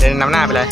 เดินน้ำหน้าไปเลย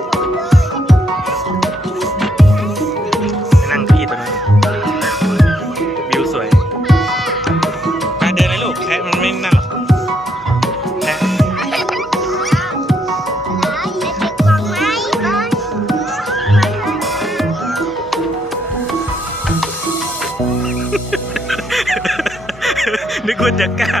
นึกว่าจะกล้า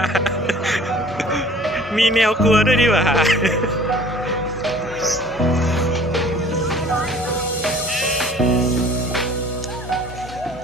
มีแนวกลัวด้วยดีกว่า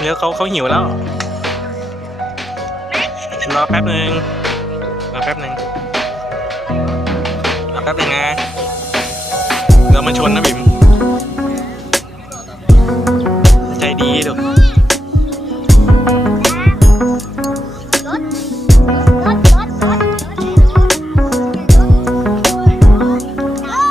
เดี๋ยวเขาเขาหิวแล้ว รอแป๊บหนึ่งรอแป๊บหนึ่งรอแป๊บหนึ่งนะเรามาชนนะบิม ใจดีดู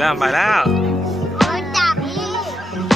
แล้วไปแล้วจับนี่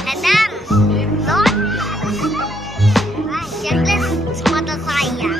แอนดัมรถอยากเล่นมอเตอร์ไซค์อะ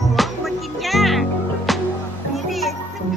หัวมากินหญ้านี่นไป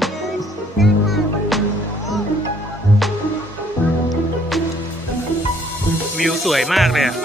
เดินหน้าห้างมันวิวสวยมากเลยอะ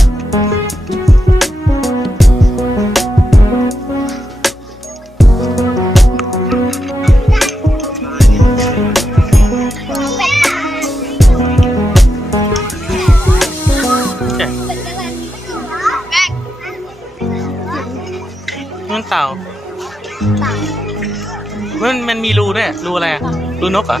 มันมีรูด้วยรูอะไรอะรูนกเหรอ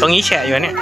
ตรงนี้แฉะอยู่เนี่ย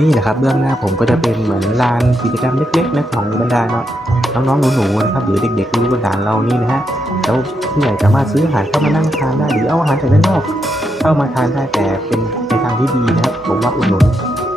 นี่แหละครับเบื้องหน้าผมก็จะเป็นเหมือนลานกิจกรรมเล็กๆนะของบรรดาเนาะน้องๆหนูๆนะครับหรือเด็กๆรู้บรรดาเรานี่นะฮะแล้วผู้ใหญ่สามารถซื้ออาหารเข้ามานั่งทานได้หรือเอาอาหารจากด้านนอก เข้ามาทานได้แต่เป็นในทางที่ดีนะครับผมว่าอุดหนุน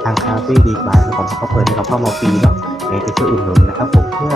ทางคาเฟ่ดีกว่าครับผมเขาเปิดให้เราเข้ามาฟรีเนาะยังไงก็ช่วยอุดหนุนนะครับผมเพื่อ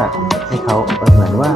ให้เขาเหมือนว่า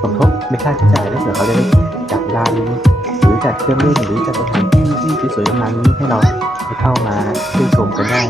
สมทบในค่าใช้จ่ายแล้วเผื่อเขาจะได้จัดร้านหรือจัดเครื่องเล่นหรือจัดสถานที่ที่สวยๆงามๆนี้ให้เรา ได้เข้ามาชื่นชมกันได้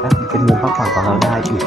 และเป็นมุมพักผ่อนของเราได้อีก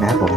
นะครับผม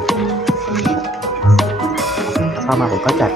เข้ามาผมก็จัด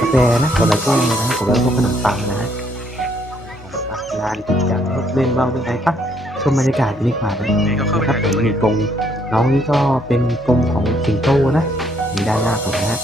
กาแฟนะคนละแก้วนะผมแล้วก็ขนมปังนะร้านกิจกรรมเล่นว่าวเล่นอะไรปะชมบรรยากาศดีกว่านะนี่ก็เข้าไปนะครับผมรูปมีกรงน้องนี่ก็เป็นกรงของสิงโตนะมีด้านหน้าผมนะฮะ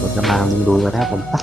ผมจะมามุงดูกันนะผมปะ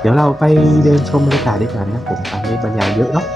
เดี๋ยวเราไปเดินชมบรรยากาศด้วยกันนะผมตอนนี้บรรยายเยอะเนาะ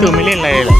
คือไม่เล่นอะไรเลยเหรอ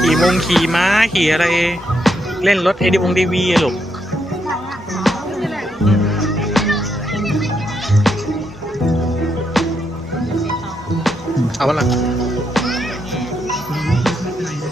ขี่มงขี่ม้าขี่อะไร เล่นรถเอดีวงดีวีอะลูกเอาวะล่ะ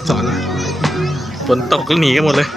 สอนละฝนตกก็หนีกันหมดเลย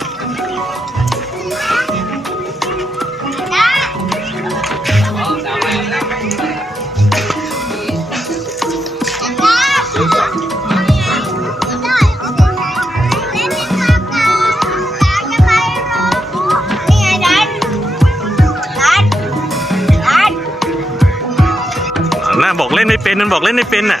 น่บอกเล่นไม่เป็นมันบอกเล่นไม่เป็นอะ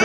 เ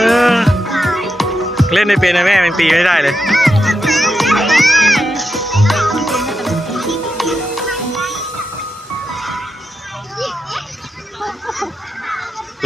เล่นไม่เป็นนะแม่เป็นปีไม่ได้เลย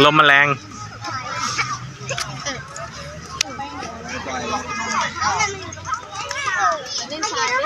ลมแมลง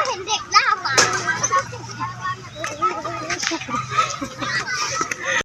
เห็นเด็กหน้าหมา